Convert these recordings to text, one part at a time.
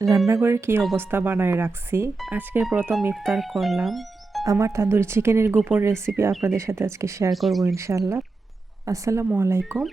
রান্নাঘরের কি অবস্থা বানায় রাখছি? আজকে প্রথম ইফতার করলাম। আমার তান্দুরি চিকেনের গোপন রেসিপি আপনাদের সাথে আজকে শেয়ার করব ইনশাল্লাহ আসসালামু আলাইকুম।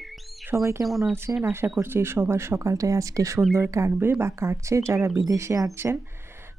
সবাই কেমন আছেন? আশা করছি সবার সকালটাই আজকে সুন্দর কাটবে বা কাটছে, যারা বিদেশে আসছেন।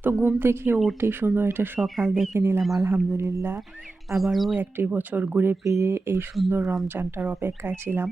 তো ঘুম থেকে উঠে সুন্দর একটা সকাল দেখে নিলাম, আলহামদুলিল্লাহ। আবারও একটি বছর ঘুরে ফিরে এই সুন্দর রমজানটার অপেক্ষায় ছিলাম।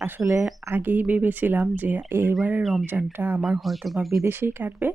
আসলে আগেই ভেবেছিলাম যে এবারের রমজানটা আমার হয়তো বা বিদেশেই কাটবে।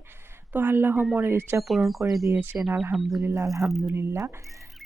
তো আল্লাহ মনের ইচ্ছা পূরণ করে দিয়েছেন, আলহামদুলিল্লাহ আলহামদুলিল্লাহ।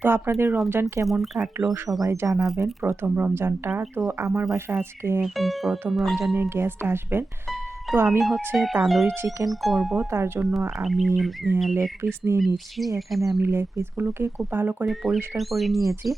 তো আপনাদের রমজান কেমন কাটলো সবাই জানাবেন প্রথম রমজানটা। তো আমার বাসা আজকে প্রথম রমজানে গেস্ট আসবেন। তো আমি হচ্ছে তান্দুরি চিকেন করব, তার জন্য আমি লেগ পিস নিয়ে নিচ্ছি। এখানে আমি লেগ পিসগুলোকে খুব ভালো করে পরিষ্কার করে নিয়েছি।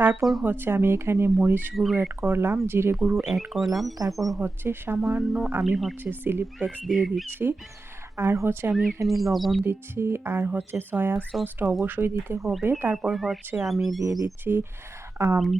তারপর হচ্ছে আমি এখানে মরিচ গুঁড়ো অ্যাড করলাম জিরে গুঁড়ো অ্যাড করলাম তারপর হচ্ছে সামান্য আমি হচ্ছে সিলি ফ্লেক্স দিয়ে দিচ্ছি আর হচ্ছে আমি এখানে লবণ দিচ্ছি আর হচ্ছে সয়া সসটা অবশ্যই দিতে হবে তারপর হচ্ছে আমি দিয়ে দিচ্ছি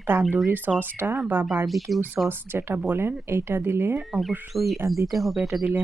তান্দুরি সসটা বা বারবিকিউ সস যেটা বলেন এইটা দিলে অবশ্যই দিতে হবে। এটা দিলে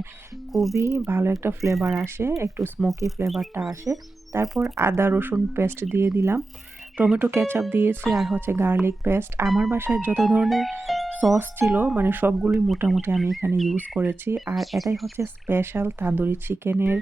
খুবই ভালো একটা ফ্লেভার আসে, একটু স্মোকি ফ্লেভারটা আসে। তারপর আদা রসুন পেস্ট দিয়ে দিলাম। টমেটো কেচাপ দিয়েছি আর হচ্ছে গার্লিক পেস্ট। আমার বাসায় যত ধরনের সস ছিল মানে সবগুলোই মোটামুটি আমি এখানে ইউজ করেছি। আর এটাই হচ্ছে স্পেশাল তান্দুরি চিকেনের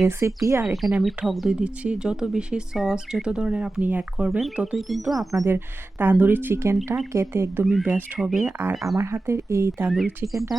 রেসিপি। আর এখানে আমি ঠক দই দিচ্ছি। যত বেশি সস, যত ধরনের আপনি অ্যাড করবেন, ততই কিন্তু আপনাদের তান্দুরি চিকেনটা খেতে একদমই বেস্ট হবে। আর আমার হাতের এই তান্দুরি চিকেনটা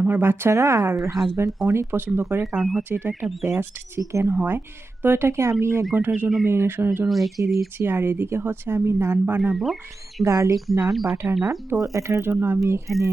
আমার বাচ্চারা আর হাজব্যান্ড অনেক পছন্দ করে, কারণ হচ্ছে এটা একটা বেস্ট চিকেন হয়। তো এটাকে আমি এক ঘণ্টার জন্য মেরিনেশনের জন্য রেখে দিয়েছি। আর এদিকে হচ্ছে আমি নান বানাবো। Garlic naan, butter naan. তো এটার জন্য আমি এখানে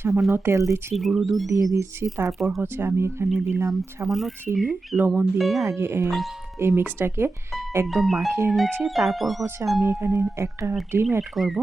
সামান্য তেল দিচ্ছি, গুঁড়ো দুধ দিয়ে দিচ্ছি। তারপর হচ্ছে আমি এখানে দিলাম সামান্য চিনি, লবণ দিয়ে আগে এই মিক্সটাকে একদম মাখিয়ে নিয়েছি। তারপর হচ্ছে আমি এখানে একটা ডিম অ্যাড করব।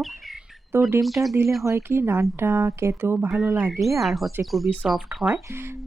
তো ডিমটা দিলে হয় কি, নানটা খেতেও ভালো লাগে আর হচ্ছে খুবই সফট হয়।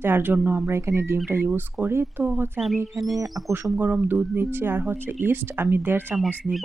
যার জন্য আমরা এখানে ডিমটা ইউজ করি। তো হচ্ছে আমি এখানে কুসুম গরম দুধ নিচ্ছি আর হচ্ছে ইস্ট আমি দেড় চামচ নিব।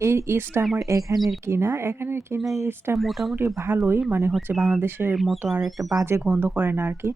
এই ইস্টটা আমার এখানের কিনা এখানের কিনা ইস্টটা মোটামুটি ভালোই। মানে হচ্ছে বাংলাদেশের মতো আর একটা বাজে গন্ধ করে না আর কি।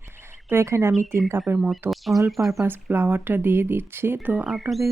তো এখানে আমি তিন কাপের মতো অল পারপাস ফ্লাওয়ারটা দিয়ে দিচ্ছি। তো আপনাদের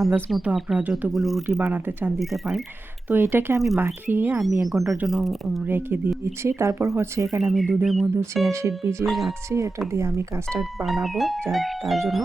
আন্দাজ মতো আপনারা যতগুলো রুটি বানাতে চান দিতে পারেন। তো এটাকে আমি মাখিয়ে আমি এক ঘণ্টার জন্য রেখে দিয়ে দিচ্ছি। তারপর হচ্ছে এখানে আমি দুধের মধ্যে চিয়া শিট ভিজিয়ে রাখছি। এটা দিয়ে আমি কাস্টার্ড বানাবো যার তার জন্য।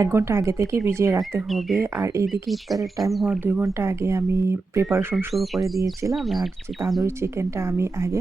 ১ ঘণ্টা আগে থেকে ভিজিয়ে রাখতে হবে। আর এদিকে ইফতারের টাইম হওয়ার ২ ঘণ্টা আগে আমি প্রিপারেশন শুরু করে দিয়েছিলাম। আর তান্দুরি চিকেনটা আমি আগে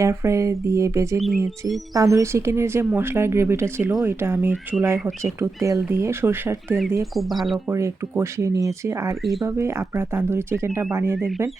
এয়ার ফ্রায়ারে দিয়ে ভেজে নিয়েছি। তান্দুরি চিকেনের যে মশলার গ্রেভিটা ছিল, এটা আমি চুলায় হচ্ছে একটু তেল দিয়ে, সরিষার তেল দিয়ে খুব ভালো করে একটু কষিয়ে নিয়েছি। আর এইভাবে আপনারা তান্দুরি চিকেনটা বানিয়ে দেখবেন।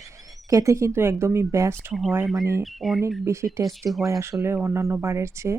খেতে কিন্তু একদমই বেস্ট হয়। মানে অনেক বেশি টেস্টি হয় আসলে অন্যান্য বারের চেয়ে।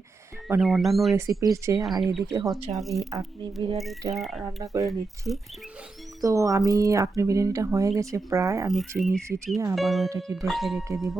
মানে অন্যান্য রেসিপির চেয়ে। আর এদিকে হচ্ছে আমি, আপনি বিরিয়ানিটা রান্না করে নিচ্ছি। তো আমি, আপনি বিরিয়ানিটা হয়ে গেছে প্রায়। আমি চিনি চিটিয়ে আবার ওটাকে দেখে রেখে দিব।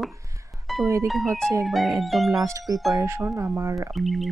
তো এদিকে হচ্ছে একবার একদম লাস্ট প্রিপারেশন আমার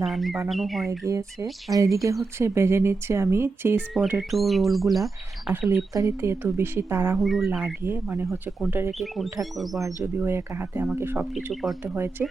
নান বানানো হয়ে গিয়েছে। আর এদিকে হচ্ছে বেজে নিচ্ছে আমি চিজ পটেটো রোলগুলা আসলে ইফতারিতে এত বেশি তাড়াহুড়ো লাগে মানে হচ্ছে কোনটা রেখে কোনটা করব, আর যদিও একা হাতে আমাকে সব কিছু করতে হয়েছে।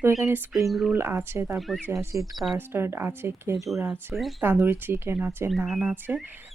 তো এখানে স্প্রিং রোল আছে, তারপর চিয়াসিড কাস্টার্ড আছে, খেজুর আছে, তান্দুরি চিকেন আছে, নান আছে,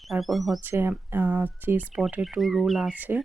তারপর হচ্ছে চিজ পটেটো রোল আছে।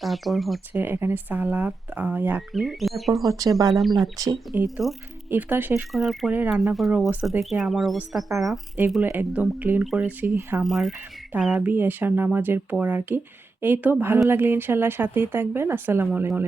তারপর হচ্ছে এখানে সালাদ ইয়াকনি তারপর হচ্ছে বাদাম লাচ্ছি, এই তো। ইফতার শেষ করার পরে রান্নাঘরের অবস্থা দেখে আমার অবস্থা খারাপ। এগুলো একদম ক্লিন করেছি আমার তারাবি, এশার নামাজের পর আর কি। এই তো, ভালো লাগলে ইনশাল্লাহ সাথেই থাকবেন। আসসালামু আলাইকুম।